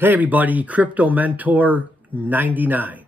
Hey everybody, Crypto Mentor 99.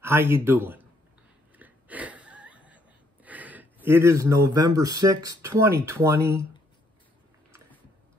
How you doing? It is November 6, 2020,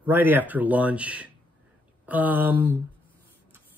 right after lunch. Um,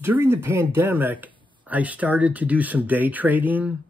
during the pandemic, I started to do some day trading,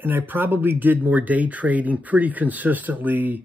and I probably did more day trading pretty consistently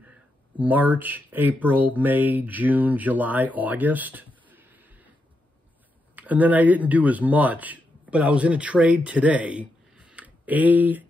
March, April, May, June, July, August. And then I didn't do as much, but I was in a trade today, ACB,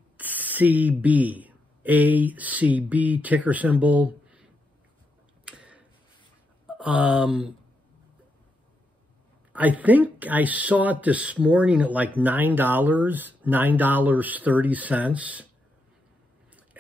ACB ticker symbol. Um, I think I saw it this morning at like $9, $9.30.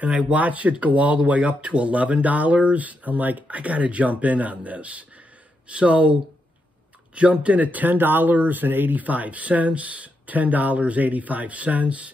And I watched it go all the way up to $11. I'm like, I got to jump in on this. So jumped in at $10.85, $10.85.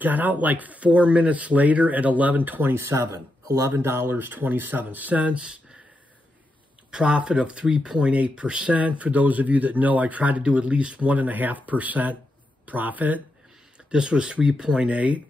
Got out like four minutes later at 11.27, $11.27. Profit of 3.8%. For those of you that know, I try to do at least 1.5% profit. This was 3.8.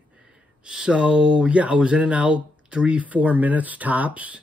So yeah, I was in and out three, four minutes tops.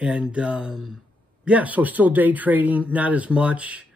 And um, yeah, so still day trading, not as much,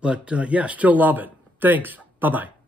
but uh, yeah, still love it. Thanks. Bye-bye.